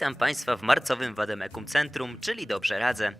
Witam Państwa w marcowym Wademekum Centrum, czyli Dobrze Radzę.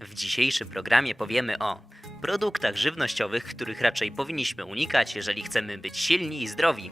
W dzisiejszym programie powiemy o produktach żywnościowych, których raczej powinniśmy unikać, jeżeli chcemy być silni i zdrowi.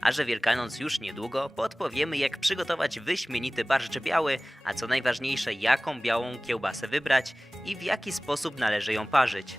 A że Wielkanoc już niedługo, podpowiemy jak przygotować wyśmienity barszcz biały, a co najważniejsze jaką białą kiełbasę wybrać i w jaki sposób należy ją parzyć.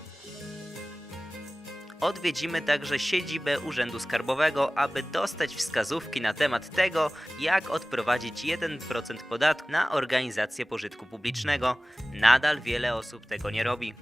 Odwiedzimy także siedzibę Urzędu Skarbowego, aby dostać wskazówki na temat tego, jak odprowadzić 1% podatku na organizację pożytku publicznego. Nadal wiele osób tego nie robi.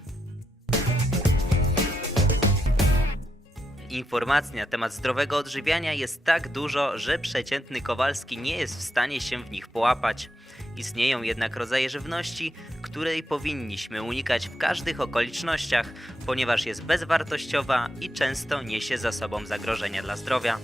Informacji na temat zdrowego odżywiania jest tak dużo, że przeciętny Kowalski nie jest w stanie się w nich połapać. Istnieją jednak rodzaje żywności, której powinniśmy unikać w każdych okolicznościach, ponieważ jest bezwartościowa i często niesie za sobą zagrożenia dla zdrowia.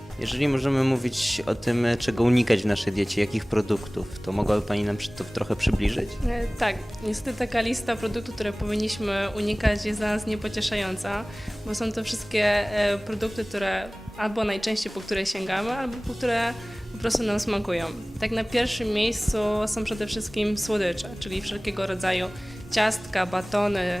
Jeżeli możemy mówić o tym, czego unikać w naszej diecie, jakich produktów, to mogłaby Pani nam to trochę przybliżyć? E, Tak, niestety taka lista produktów, które powinniśmy unikać jest dla nas niepocieszająca, bo są to wszystkie e, produkty, które albo najczęściej po które sięgamy, albo po które prostu nam smakują. Tak na pierwszym miejscu są przede wszystkim słodycze, czyli wszelkiego rodzaju ciastka, batony,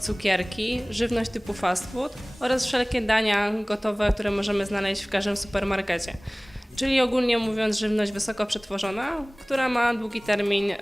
cukierki, żywność typu fast food oraz wszelkie dania gotowe, które możemy znaleźć w każdym supermarkecie. Czyli ogólnie mówiąc żywność wysoko przetworzona, która ma długi termin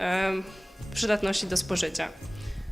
przydatności do spożycia.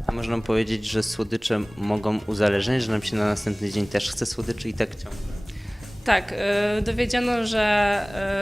A można powiedzieć, że słodycze mogą uzależniać, że nam się na następny dzień też chce słodyczy i tak ciągle. Tak, e, dowiedziono, że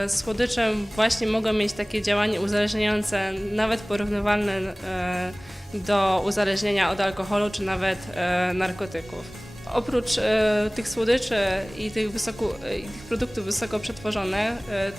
e, słodycze właśnie mogą mieć takie działanie uzależniające, nawet porównywalne e, do uzależnienia od alkoholu czy nawet narkotyków. Oprócz tych słodyczy i tych, wysoko, i tych produktów wysoko przetworzonych,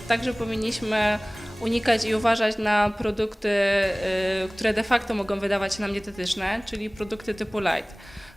także powinniśmy unikać i uważać na produkty, które de facto mogą wydawać się nam dietetyczne, czyli produkty typu light.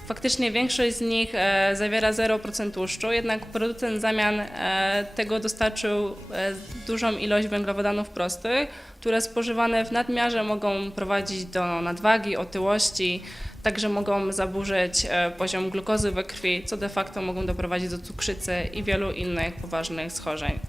Faktycznie większość z nich e, zawiera 0% tłuszczu, jednak producent zamian e, tego dostarczył e, dużą ilość węglowodanów prostych, które spożywane w nadmiarze mogą prowadzić do nadwagi, otyłości, także mogą zaburzyć poziom glukozy we krwi, co de facto mogą doprowadzić do cukrzycy i wielu innych poważnych schorzeń.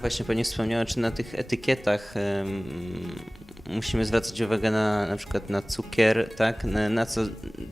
Właśnie Pani wspomniała, czy na tych etykietach musimy zwracać uwagę na na przykład na cukier, tak? Na, na co,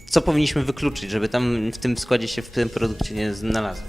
co powinniśmy wykluczyć, żeby tam w tym składzie się w tym produkcie nie znalazło?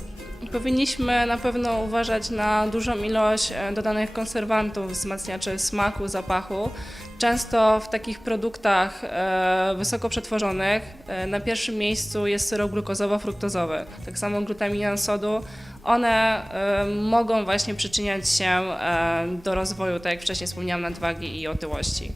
Powinniśmy na pewno uważać na dużą ilość e, dodanych konserwantów, wzmacniaczy smaku, zapachu. Często w takich produktach e, wysoko przetworzonych e, na pierwszym miejscu jest syrop glukozowo-fruktozowy, tak samo glutamina sodu. One e, mogą właśnie przyczyniać się e, do rozwoju, tak jak wcześniej wspomniałam, nadwagi i otyłości.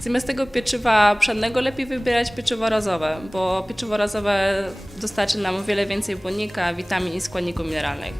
Zamiast tego pieczywa pszennego lepiej wybierać pieczywo razowe, bo pieczywo razowe dostarczy nam o wiele więcej błonnika, witamin i składników mineralnych.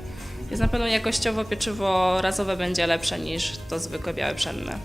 Więc na pewno jakościowo pieczywo razowe będzie lepsze niż to zwykłe białe pszenne.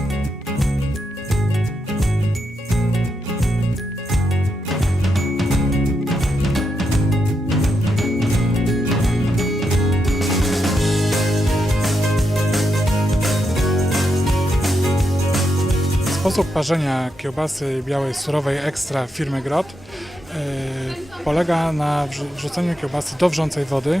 Sposób parzenia kiełbasy białej surowej ekstra firmy Grot yy, polega na wrzu- wrzuceniu kiełbasy do wrzącej wody,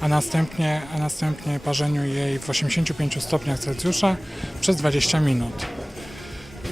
a następnie, a następnie parzeniu jej w 85 stopniach Celsjusza przez 20 minut.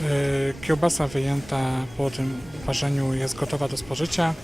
Yy, Kiełbasa wyjęta po tym parzeniu jest gotowa do spożycia,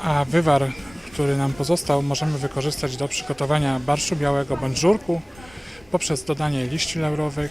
a wywar, który nam pozostał, możemy wykorzystać do przygotowania barszu białego bądź żurku poprzez dodanie liści laurowych,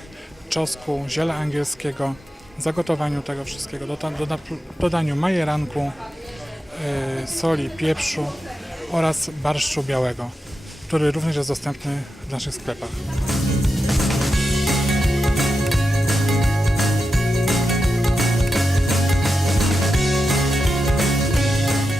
czosnku, ziela angielskiego, zagotowaniu tego wszystkiego, doda, doda, dodaniu majeranku, y, soli, pieprzu oraz barszczu białego, który również jest dostępny w naszych sklepach.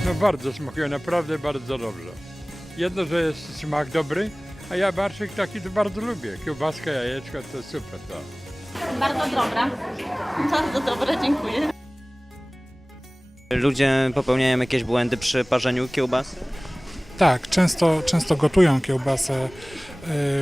No bardzo smakuje, naprawdę bardzo dobrze. Jedno, że jest smak dobry, a ja barszyk taki to bardzo lubię. Kiełbaska, jajeczko to super. To. Bardzo dobra. Bardzo dobra, dziękuję. Ludzie popełniają jakieś błędy przy parzeniu kiełbasy? Tak, często, często gotują kiełbasę y,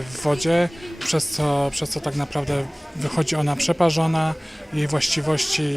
w wodzie, przez co, przez co tak naprawdę wychodzi ona przeparzona. Jej właściwości,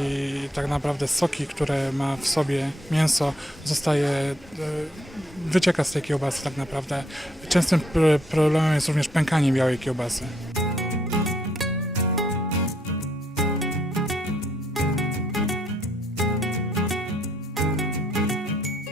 tak naprawdę soki, które ma w sobie mięso, zostaje, y, wycieka z tej kiełbasy tak naprawdę. Częstym pr- problemem jest również pękanie białej kiełbasy.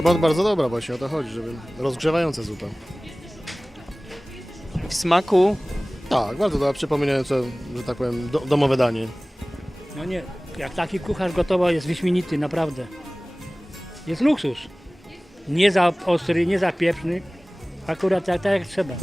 Bo bardzo dobra właśnie o to chodzi, żeby rozgrzewająca zupa. W smaku Tak, bardzo dobra, przypominające, że tak powiem, do, domowe danie. No nie, jak taki kucharz gotowa jest wyśmienity, naprawdę. Jest luksus. Nie za ostry, nie za pieprzny. Akurat tak, tak jak trzeba.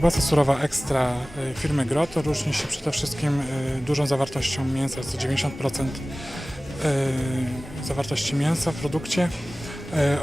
Kiełbasa surowa ekstra y, firmy Grot różni się przede wszystkim y, dużą zawartością mięsa, to 90% y, zawartości mięsa w produkcie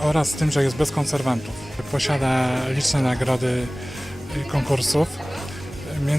oraz tym, że jest bez konserwantów. Posiada liczne nagrody konkursów,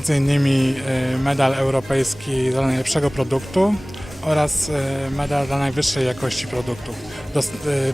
y, medal europejski dla najlepszego produktu oraz medal dla najwyższej jakości produktów,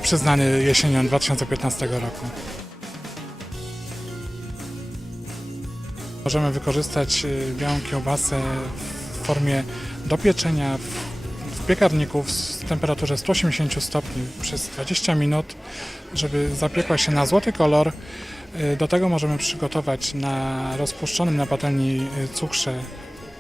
przyznany jesienią 2015 roku. Możemy wykorzystać y, białą kiełbasę w formie do pieczenia w, piekarniku w temperaturze 180 stopni przez 20 minut, żeby zapiekła się na złoty kolor. Y, Do tego możemy przygotować na rozpuszczonym na patelni y, cukrze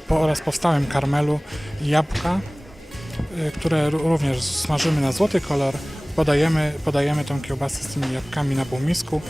oraz powstałym karmelu jabłka, które ró- również smażymy na złoty kolor. Podajemy, podajemy tą kiełbasę z tymi jabłkami na półmisku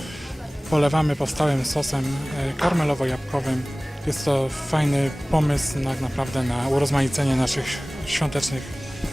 polewamy powstałym sosem e, karmelowo-jabłkowym. Jest to fajny pomysł na, naprawdę na urozmaicenie naszych świątecznych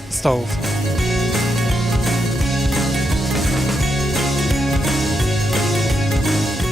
stołów.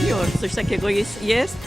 Już coś takiego jest, jest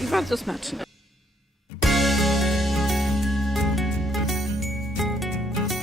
i, i bardzo smaczne.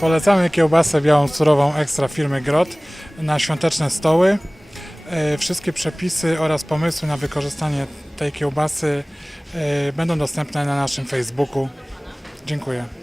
Polecamy kiełbasę białą surową ekstra firmy Grot na świąteczne stoły. E, Wszystkie przepisy oraz pomysły na wykorzystanie tej kiełbasy e, będą dostępne na naszym Facebooku. Dziękuję.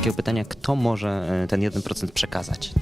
Takiego pytania, kto może e, ten 1% przekazać?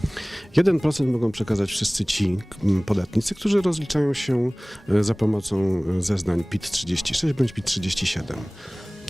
1% mogą przekazać wszyscy ci podatnicy, którzy rozliczają się e, za pomocą e, zeznań PIT-36 bądź PIT-37.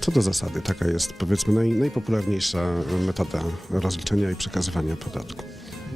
Co do zasady, taka jest powiedzmy naj, najpopularniejsza metoda rozliczenia i przekazywania podatku.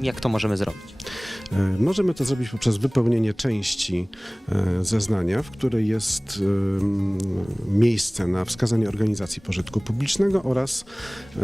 Jak to możemy zrobić? E, Możemy to zrobić poprzez wypełnienie części e, zeznania, w której jest em, miejsce na wskazanie organizacji pożytku publicznego oraz e,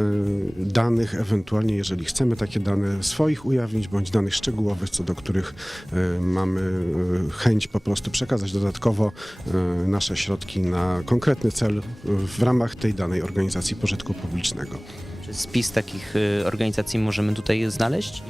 danych, ewentualnie jeżeli chcemy takie dane swoich ujawnić, bądź danych szczegółowych, co do których e, mamy e, chęć po prostu przekazać dodatkowo e, nasze środki na konkretny cel w ramach tej danej organizacji pożytku publicznego. Czy spis takich e, organizacji możemy tutaj znaleźć?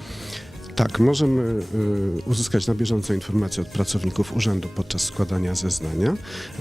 Tak, możemy y, uzyskać na bieżąco informacje od pracowników urzędu podczas składania zeznania.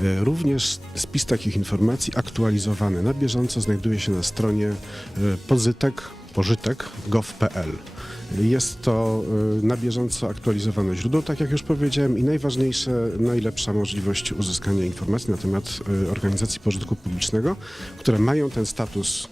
Y, również spis takich informacji aktualizowany na bieżąco znajduje się na stronie y, pozytek, pożytek.gov.pl. Jest to y, na bieżąco aktualizowane źródło, tak jak już powiedziałem, i najważniejsze, najlepsza możliwość uzyskania informacji na temat y, organizacji pożytku publicznego, które mają ten status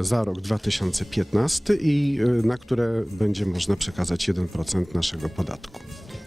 y, za rok 2015 i na które będzie można przekazać 1% naszego podatku.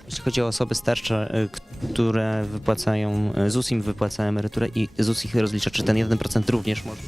Jeśli chodzi o osoby starsze, które wypłacają, ZUS im wypłaca emeryturę i ZUS ich rozlicza, czy ten 1% również można?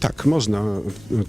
Tak, można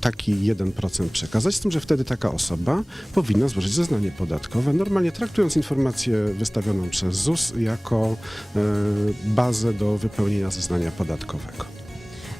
taki 1% przekazać, z tym, że wtedy taka osoba powinna złożyć zeznanie podatkowe, normalnie traktując informację wystawioną przez ZUS jako y, bazę do wypełnienia zeznania podatkowego.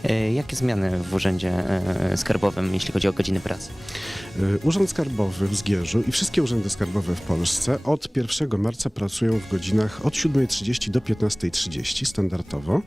E, Jakie zmiany w urzędzie e, skarbowym, jeśli chodzi o godziny pracy? Y, Urząd Skarbowy w Zgierzu i wszystkie urzędy skarbowe w Polsce od 1 marca pracują w godzinach od 7.30 do 15.30 standardowo.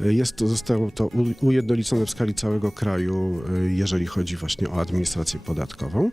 Jest to, zostało to ujednolicone w skali całego kraju, jeżeli chodzi właśnie o administrację podatkową.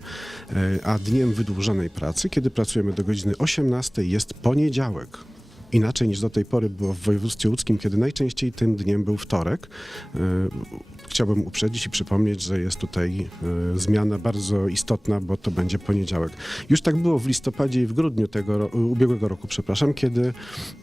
A dniem wydłużonej pracy, kiedy pracujemy do godziny 18, jest poniedziałek. Inaczej niż do tej pory było w województwie łódzkim, kiedy najczęściej tym dniem był wtorek. Chciałbym uprzedzić i przypomnieć, że jest tutaj e, zmiana bardzo istotna, bo to będzie poniedziałek. Już tak było w listopadzie i w grudniu tego ro- ubiegłego roku, przepraszam, kiedy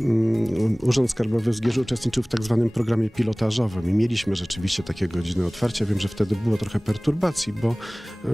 mm, Urząd Skarbowy w Zgierzu uczestniczył w tak zwanym programie pilotażowym i mieliśmy rzeczywiście takie godziny otwarcia. Wiem, że wtedy było trochę perturbacji, bo e,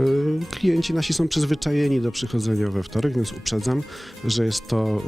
klienci nasi są przyzwyczajeni do przychodzenia we wtorek, więc uprzedzam, że jest to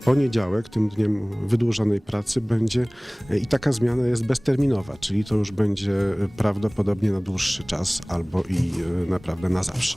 e, poniedziałek, tym dniem wydłużonej pracy będzie e, i taka zmiana jest bezterminowa, czyli to już będzie prawdopodobnie na dłuższy czas albo i e, naprawdę na zawsze.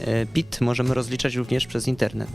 E, PIT możemy rozliczać również przez internet.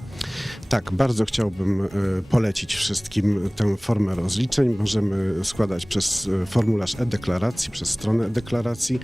Tak, bardzo chciałbym e, polecić wszystkim tę formę rozliczeń. Możemy składać przez e, formularz e-deklaracji, przez stronę e-deklaracji,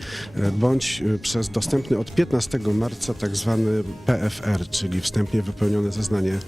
bądź przez dostępny od 15 marca tak zwany PFR, czyli wstępnie wypełnione zeznanie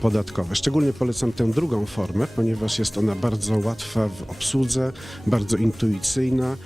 podatkowe. Szczególnie polecam tę drugą formę, ponieważ jest ona bardzo łatwa w obsłudze, bardzo intuicyjna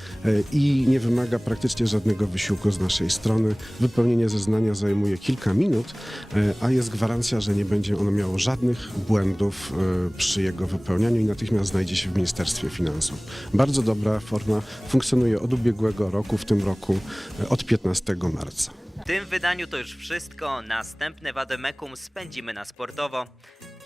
i nie wymaga praktycznie żadnego wysiłku z naszej strony. Wypełnienie zeznania zajmuje kilka minut, e, a jest gwarancja, że nie będzie ono miało żadnych błędów e, przy jego wypełnianiu i natychmiast znajdzie się w Ministerstwie Finansów. Bardzo dobra forma, funkcjonuje od ubiegłego roku, w tym roku e, od 15 marca. W tym wydaniu to już wszystko. Następne Wademekum spędzimy na sportowo.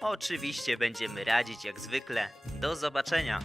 Oczywiście będziemy radzić jak zwykle. Do zobaczenia.